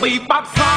ปีกปักษา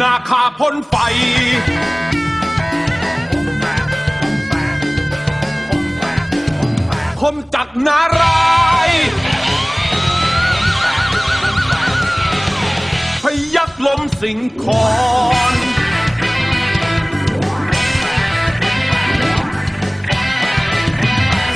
นาคาพ่นไฟ คมจักรนารายพยักลมสิงคอ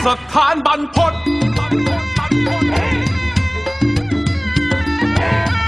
สถานบรรพต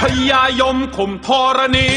พยายมข่มธรณี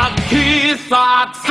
อักขีศาสตร์แส